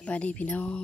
สบายดีพี่น้อง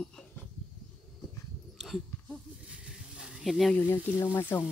เห็ดแนวอยู่แนวกินลงมาส่ง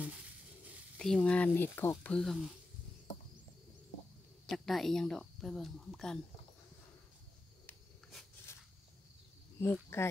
ทีมงานเห็ดขอกเพื่องจักได้อีหยังดอกไปเบิ่งพร้อมกันหมุกไก่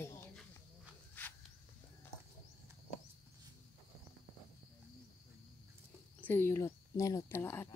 ซื้ออยู่รถในรถตลาด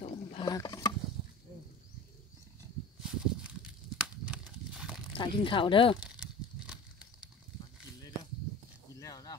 สม พักสายกินข้าวเด้อกินเลยเด้อกินแล้วนะ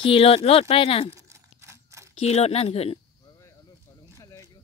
ขี่รถรถไปนะขี่รถนั่นขึ้นไว้ไว้เอารถขอลงมาเลยอยู่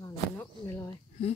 วางได้เนาะไม่ลอย หึ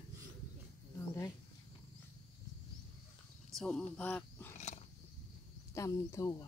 วางได้ ส มพักตำถั่ว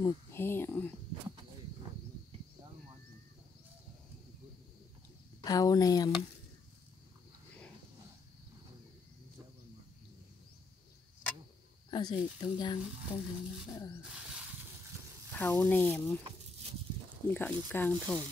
หมึกแห้งเผาแหนมเอาใส่ตรงยางตรงถุงยางเผาแหนม มีเขาวอยู่กลางโถง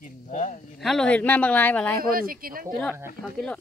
กินแล้วกินฮัลโหลเห็ดมาบางลายบางลายคนสิกินน้ำกินรถเอากินรถ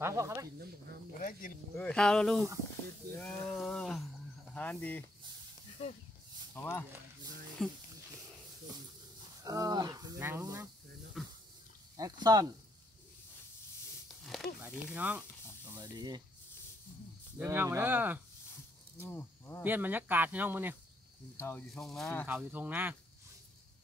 พาพ่อครับไม่ได้กินเอ้ยข้าวแล้วลุงเอออาหารดีเอามานั่งลุงนะแอคชั่นสวัสดีพี่น้องสวัสดีเรื่องเงาเด้อเปลี่ยนบรรยากาศพี่น้องมื้อนี้กินข้าวอยู่ช่องหน้ากินข้าวอยู่ทงนา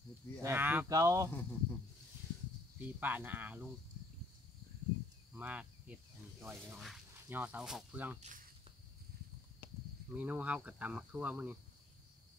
เฮ็ดเวียกแซ่บคือเก่าตีป่าหนาลุงมากเห็ดอันนี้จ่อยเลยย่อเสาหกเฟืองเมนูเฮากับตำมักทั่วมื้อนี้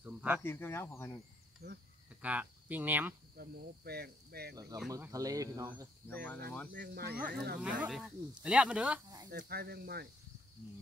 สมพัถ้ากกินกับยังพอขนึงตะกะปิ้งแหนม ปลาหมูแป้งแป้งแล้วก็หมึกทะเลพี่น้องเอ้ยแป้เดี๋ยวงมาในมอนแมงไม้ให้เราเดี๋ยวดิไปเรียกมาเด้อใส่ไผ่แมงไม้อืม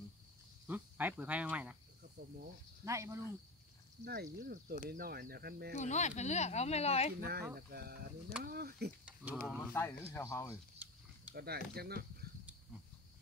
หึไปเปิดไฟใหม่ๆนะกับปลาหมูได้มาลุง ได้อยืดตัวนี้หน่อยเนี่ยขั้นแมงหนูน้อยไปเลือกเอาไม่ลอยกินได้แล้วก็นี่น้อยลูกผมมันใต้หรือแถวเฮาเลยก็ได้จังเนาะ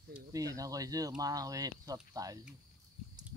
ซื้อปีนะคอยซื้อมาเอาไปเห็ดสดใส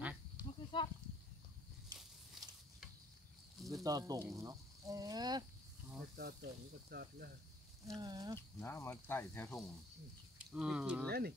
มันคือชอบก็ต่อตรงเนาะเออไปจอดตรงก็จอดแล้วเออนะมันใต้แถวทงอืไปมกินแล้วนี่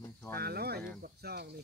มันช้อนห้าร้อยไปอยู่ปักซองนี่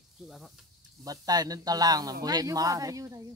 บัดใต้นั้นตารางนะบ่เห็นมาได้เด้อยู่ได้อยู่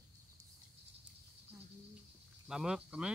ปลาหมึกก็ไม่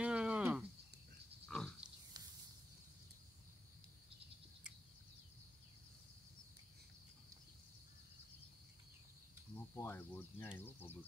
มันปล่อยบดใหญ่บ่ปล่อยบึก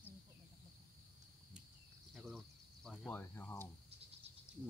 ให้กูลงปล่อยปล่อยแถวเฮา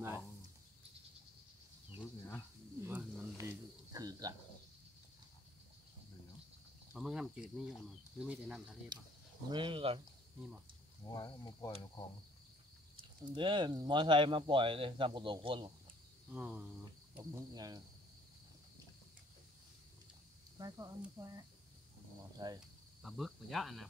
ไหนของบึกเนี่ยนะว่ามันดีคือกันเดี๋ยวปลาหมึกน้ำจืดนี่อยู่อันมั้งหรือมีแต่น้ำทะเลป่ะมีกันนี่บ่เอาไว้เอามาปล่อยในของ เด้อมอไซค์มาปล่อยเลยทำกระโดดคนอืมกับมึกไงไปก็เอามาไว้มอไซค์ปลาบึกปลาเยอะอันน่ะ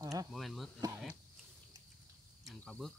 อ่าฮะบ่แม่นหมึกอันไหนอันปลาบึก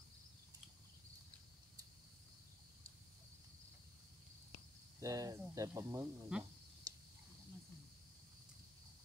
แต่แต่ปลาหมึกมันก็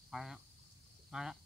ไปแล้วไปแล้ว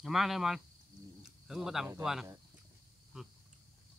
อย่ามาเลยมันถึงบ่ต่ำตัวนะ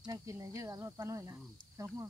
นั่งกินในเยอะรถป้าหน่อยนะสองหัว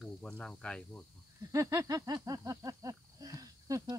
กูก็นั่งไกลพวก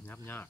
ยับยาก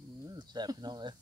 อืมแซ่บพี่น้องเลย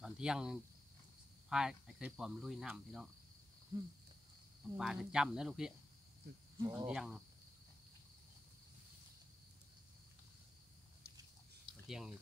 ตอนเที่ยงพายไอ้เคยปลอมลุยน้ำพี่น้องเอาปลาคือจำนะลูกพี่ตอนเที่ยงน่ะตอนเที่ยงนี่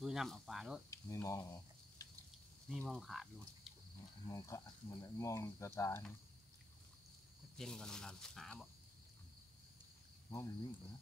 ลุยน้ำเอาปลาด้วยไม่มองเหรอนี่มองขาดอยู่มองกะมันมองกระตานี่ตเช่นกับน้ำรันหาบ่มองมันยิ่งนะ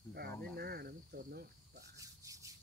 คือป่าเขาในหน้านะมันตนเนาะป่า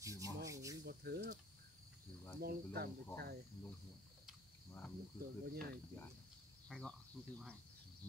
คือมมององมันบ่เถือกคือว่ามองจะไปลต่ำงไปของไกลลงหัวมามัมันนคือตัวคือบ่ใหญ่ใหญ่ใครก็มันคือให้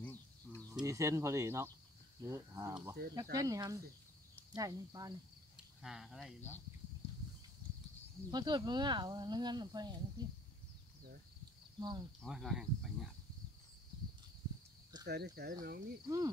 นี่อืมสี่เซนพอดีเนาะหรือห้าบ่จักเส้นนี่ครับได้นี่ปลานี่ หาก็ได้อยู่แล้วพอตรวจมือเอาเนื้อมันพอเห็นที่มองโอ้ยเราแห่งไปเนี่ยากกระจายได้ใช้น้องนี่อืม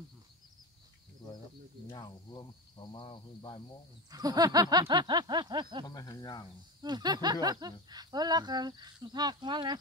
สวยครับย่างพ่วมเขามาเพื่อบ่ายโมงทำไมให้ย่างเลือดเนี่ยเออแล้วกันพักมาแล้ว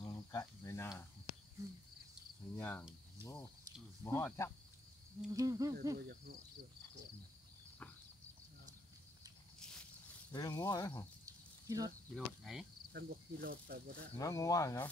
มันไก่ไปหน้าให้ย่างโอ้บ่ฮอดจับเดี๋ยวตัวอยากเหาะด้วย เฮ้ยงัวเหรอขี่รถกิโลไหนท่านบอกขี่รถไปบ่ได้น้างัวเนาะ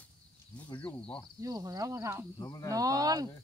มันก็อยู่บ่อยู่ของเราพอทแล้วมันได้นอนปลาเลย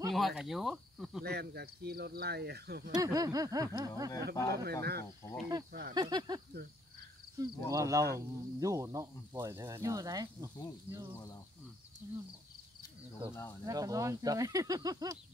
มีหัวกับยูแล่นกับขี่รถไล่อะ แล้วมันได้ปลาลงในในตามน้โขกเขาบอกำขี่ฟาดเนาะว่าเราอยู่เนาะปล่อยเท่าำนั้นอยู่ไหนอู้งัวเราอืมลงเราแล้วเนี่ยก็นอนเฉย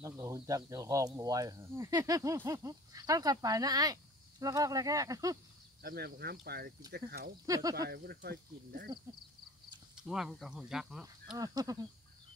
นั่นก็หุ่นจักเจ้าของมาไว้ท่านกัดไปนะไอ้ แล้วก็แล้วแกถ้าแม่บอกห้ามไปกินแต่เขาไปไม่ได้ค่อยกินได้งัวมันกับหัวยักษ์เนาะ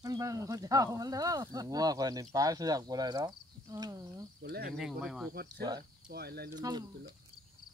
มันเบิ่งคนเจ้ามันเด้องัวคอยในป้าเสือกบ่ได้ดอกอืมคนแรกมันปลูกฮอตเชือกปล่อยอะไรลุ่นๆไปแล้ว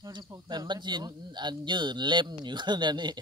เราจะปลูกแต่มันชินอันยืนเล่มอยู่เนี่ยนี่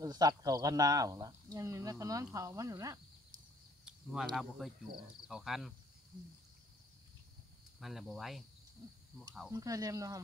มันสัตว์เขาขนาหมดละอย่างนี้แล้วก็นอนเผามันอยู่แล้วงัวเราบ่เคยจูงเขาคัน มันแหละบ่ไหว้ บ่เขามันเคยเลี้ยงเนาะครับ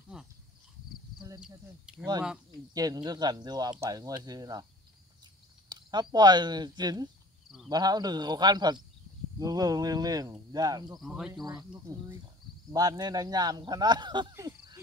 เคยเลี้ยงเคยเลี้ยงงัวเจนด้วยกันที่ว่าไปงัวซื้อเนาะถ้าปล่อยกินมาเท้าดึงเขาคันผัดเรื่องเรื่องเรื่องเรื่องยากบ่เคยจูง บ่เคยบ้านนี่นะยามขนาด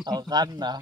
เขาคันนะ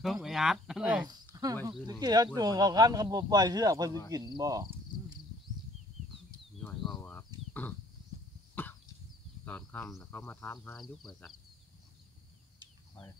เพิ่งไปอัดนั่นเลยกล้วยคือเมื่อกี้เขาจูงเขาคันเขาบ่ปล่อยเชือกมันจะกินบ่หน่อยว่าว่าตอนค่ำน่ะเขามาถามหายุคบริษัทไป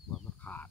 ว่ามันขาด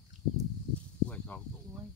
กล้วยช่องสูงโอ้ย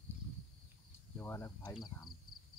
เดี๋ยวว่านักไผ่มาถาม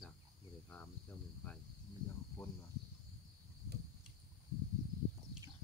จ้ะไม่ได้ถามเจ้าเมืองไฟมันยังคนเหรอ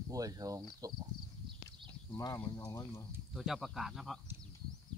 กล้วยชงสุกมาเหมือนเอาเงินมาตัวเจ้าประกาศนะเพราะ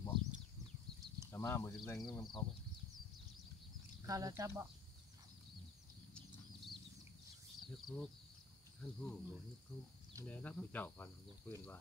บอกแต่มาเหมือนจะได้เงินนำเขาไปข้าวแล้วจับบ่เลือกลูกท่านหูเลยเลือกลูกไม่ได้รับผู้เจ้าพันบอกเพื่อนว่า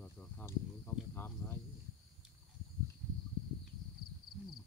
เราตัวค่ำนี้เขามาถามหาอยู่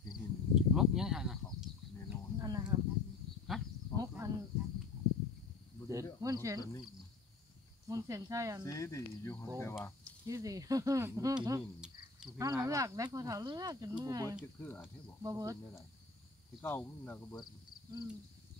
ที่หินมุกยังไงนะของแน่นอนอันนะครับมุกอันเด็ดหุ้นเสียนตัวนี้มุนเสียนใช่อันสีดีอยู่คนแต่ว่าชื่อสิที่หินอันเลือกได้พอเท่าเลือกจนคือเมื่บ่อเบิยดจะคืออะที่บอกบ่เบิดได้ไรที่เก้ามันน่ะก็เบิดอืม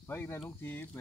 ไปอีกได้ลุงทีไป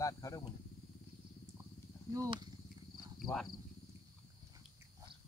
ลาดเขาได้หมดอยู่บ้าน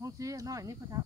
ห้องซีน้อยนี่พอเท่า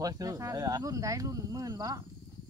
ว่าซื้อราคาได้ละรุ่นใดรุ่นหมื่นบ่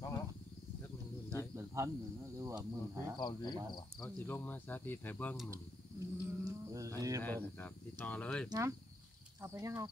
ต้องแล้วเลือกมันรุ่นคิได้ดเป็นพันหนึ่งนะหรือว่าหมื่นที่ห้าเขาดีเขาสิลงมาสาธิตไทยเบิ้งหนึ่งอืมเออได้นี่ได้เป็นนะครับติดต่อเลยน้ำเอาไปยังเอา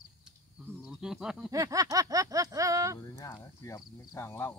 บริญญาแล้วเสียบในกลางเล่า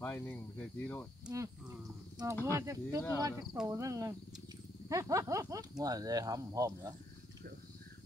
ไปนิ่งไม่ใช่ที่โรดอืมอืมออกงวดจะจุกงวดจะโตนึงเลยว่าได้ห้ำหอมแล้วบ่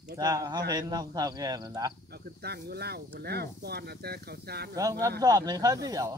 ถ้าต้องเขาเห็นน้ำข้าวแกงนั่นนะเอาขึ้นตั้งอยู่เล่าคนแล้วป้อนอาจจะเขาชานเรารับสอบในข้าวเดียว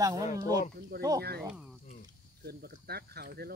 นั่งมันหลุดมันบริใหญ่เกินปกติตักเขาใช่ไหม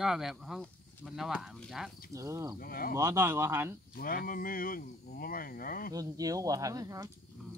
ก็แบบห้องมันนวะมันยักษ์เออหมอน้อยกว่าหันเมื่อมันไม่รุ่นมันไม่นะรุ่นจิ๋วกว่าหันโอ้ยครับ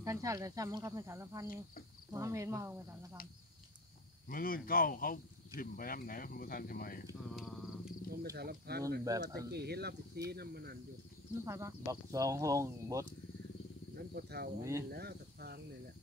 กันชาติเลยจำมันก็เป็นสารพันนี่มันเห็นมาเอาเป็นสารพันไม่รุ่นเก้าเขาถิ่มไปน้ำไหนคุณทันทำไมอืมมันเป็นสารพันนะเพราะว่าตะกี้เห็นเราไปซีน้ำมันนั่นอยู่ นี่ใครบ้างบักสองหงบดน้ำปลาเทาอันนี้แล้วตะพางนี่แหละ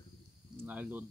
นายรุ่น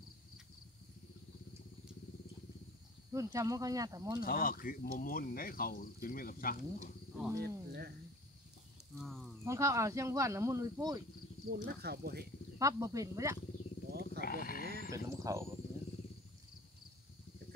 รุ่นจำมันก็ยาแต่มนเขานะคือมมุนให้เขาขึ้นไม่กับช่างเม็ดและอืมมันเข้าเอาเชียงวันนะมุนอุ้ยปุ้ยมุนและข่าวบ่เห็นปั๊บบ่เป็นไม่ได้อ๋อข่าวบ่เห็นเป็นน้ำเขาแบบนี้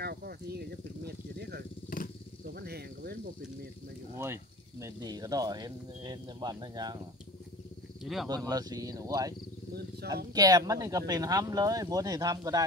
ก้าวข้อทีก็จะเป็นเม็ดอยู่นี่ก็ตัวมันแห้งก็เว้นบ่เป็นเม็ดมาอยู่โอ้ย เม็ดดีก็ดอเห็นเห็นในบ้านนั่นยังเรื่องเบิ่งว่าละสีหนูไว้มื่นสองอันแกมมันนี่ก็เป็นห้ำเลยบดให้ทำก็ได้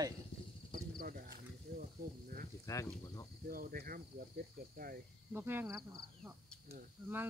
คนเบาดานี่เรียกว่าคุ้มนะติดแพงอยู่บนเนาะเพื่อเอาได้ห้ามเกือบเป็ดเกือบไก่บ่แพงนะเพราะเพราะเออประมาณ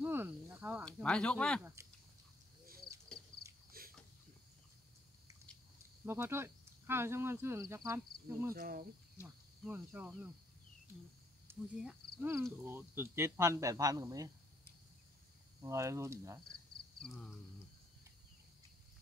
หมื่นแล้วเขาอ่างมาชุกมาบ่พอถ้วยข้าวช่างมันชื่นจะความหช่างมื่มันนสองหมื่นสองหนึ่ง มูเสียอืมโอ้จุดเจ็ดพันแปดพันก็มีเงยรุ่นนะอืม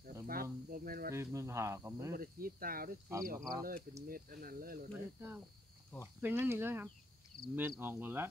แต่ปั๊บโบแมนว่าสี่หมื่นหาก็มัมีนบริจีตาวด้วยซีออกมาเลยเป็นเม็ดอันนั้นเลยเลยบ่นะได้เก้าเป็นนั่นนี่เลยครับ เม็ดออกหมดแล้ว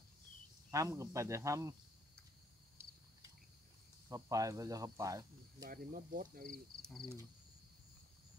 ห้ามก็ไปแต่ห้ามเข้าไปไปจะเข้าไปบาดนี้มาบดเอาอีก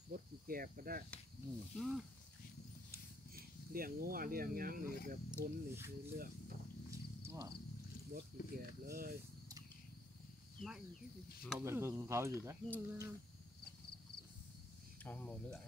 บดกี่แกบก็ได้ อืมอืมเลี้ยงงัวเลี้ยงหยังนี่แบบคนนี่คือเลือกว่าบดกี่แกบเลยมาอีกที่สิเขาไปพึ่งเขาอยู่นะนี่นะเอาหมดเลยอะ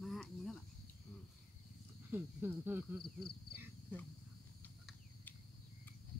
มาหาอย่างนี้แล้วแบบ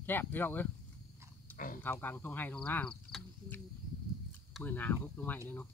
แคบพี่น้องเอ้ยเขากลางทุ่งให้ทุ่งห้างมือหนาฮุบลงมาอีกเลยเนาะ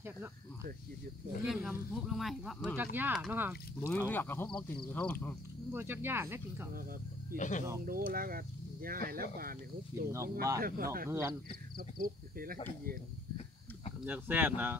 แค่เนาะเออกินอยู่ตัวเลี้ยงกับพุกลงมาเห็นว่าบ่จักยาเนาะค่ะบุ้ยอยากกระฮุบมากินกระทุ่งบ่จักยาแล้วกินข้าวแล้วก็กินลองดูแล้วก็ย่ายแล้วบาดนี่ฮุบกินตูนอกบ้านนอกเพื่อนแล้วฮุบอยู่แล้วก็เย็นอยากแซ่บนะ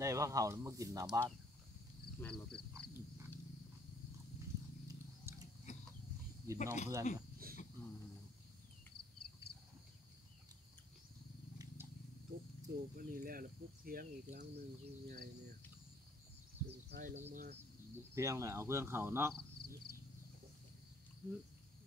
ได้ว่าเขาแล้วมากินหน้าบ้านแม่นบ่เป็นกินนอกเพื่อนนะ อืม ฮุบตูบอันนี้แล้วแล้วฮุบเทียงอีกลังหนึ่งที่ใหญ่เนี่ยถึงไส้ลงมาเพียงเลยเอาเพื่อนเขาเนาะ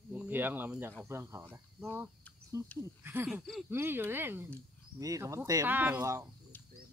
บุกเพียงแล้วมันอยากเอาเพื่อนเขาได้บ่มีอยู่เล่นมีก็มันเต็มเลยว่าเต็ม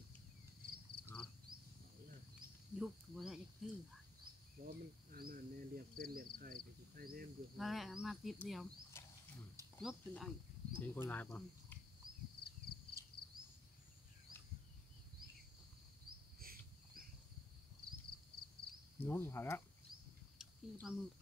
ยุบบัวได้ยักตื้อเพราะมันอันนั้นเนี่ยเลี้ยงเป็นเลี้ยงไข่ก็สิไข่แนมอยู่แล้วแหละมาติดเดียวลบจนเอาเป็นคนลายป่ะ นู้นหายแล้วที่ปลาหมึก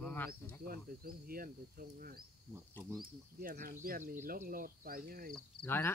ลมางมามาสิชวนไปช่องเฮียนไปช่องง่ายหมดผมมือเบี้ยนหันเบี้ยนนี่ลงรถไปง่ายร้อยนะ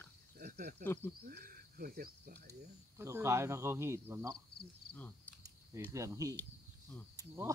มันจะไปอะก็คล้ายนะเขาหีดกันเนาะสีเสียงหีดโอ้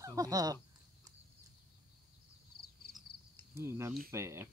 หีดนั้นแปลก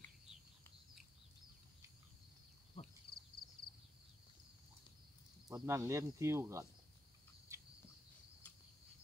วันนั้นเล่นคิวก่อน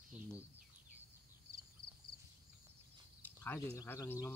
คนหนึ่งขายดีขายกันนิยม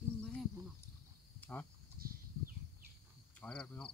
อืมไม่ได้ผมหรอกขายแบบพี่น้อง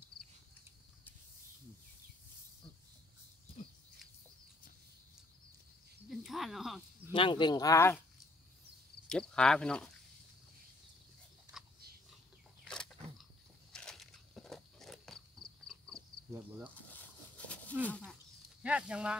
จนขาดเนาะนั่งตึงขาเจ็บขาพี่น้อง เรียบร้อยแล้วเอาไปแค่จังว่า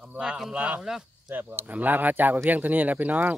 อำมาลากินอำลาข้าวแล้วแซ่บกว่าอำลาพาจากไปเพียงเท่านี้แล้วพี่น้อง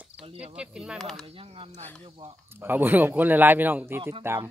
เก็บกินไหมบ่แล้วยังงามนานเดียวบ่ขอบคุณขอบคุณหลายๆพี่น้องที่ติดตาม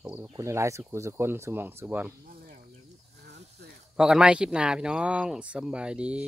ขอบคุณขอบคุณหลายๆสุขุสุคนสุหมองสุบอลมาแล้วเลยอาหารแซ่บพอกันใหม่คลิปหน้าพี่น้องสำบายดี